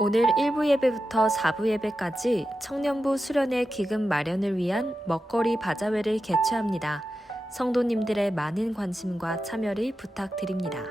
오늘 1부 예배부터 4부 예배까지 청년부 수련회 기금 마련을 위한 먹거리 바자회를 개최합니다. 성도님들의 많은 관심과 참여를 부탁드립니다.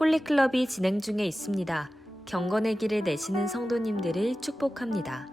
홀리클럽이 진행 중에 있습니다. 경건의 길을 내시는 성도님들을 축복합니다.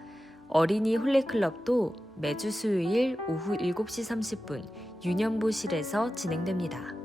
어린이 홀리클럽도 매주 수요일 오후 7시 30분 유년부실에서 진행됩니다.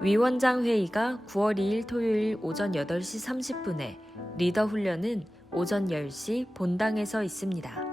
위원장 회의가 9월 2일 토요일 오전 8시 30분에 리더 훈련은 오전 10시 본당에서 있습니다.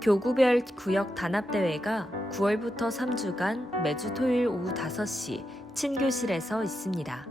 교구별 구역 단합대회가 9월부터 3주간 매주 토요일 오후 5시 친교실에서 있습니다.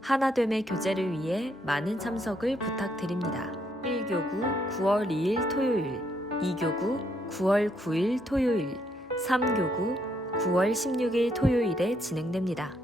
하나됨의 교제를 위해 많은 참석을 부탁드립니다. 1교구 9월 2일 토요일, 2교구 9월 9일 토요일, 3교구 9월 16일 토요일에 진행됩니다.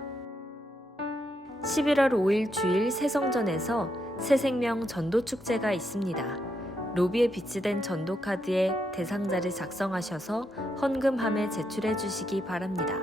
11월 5일 주일 새성전에서 새생명 전도 축제가 있습니다. 로비에 비치된 전도 카드에 대상자를 작성하셔서 헌금함에 제출해 주시기 바랍니다.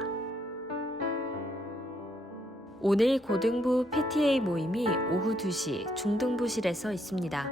오늘 고등부 PTA 모임이 오후 2시 중등부실에서 있습니다.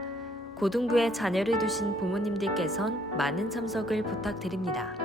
고등부에 자녀를 두신 부모님들께선 많은 참석을 부탁드립니다.